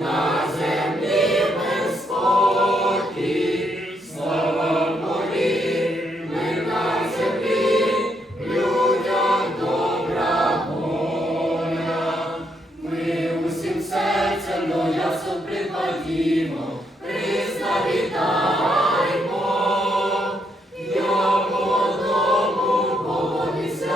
на землі ми спокій, слава Богу, ми на землі, людям добра воля, ми усім серцем ну, до ясу припадімо.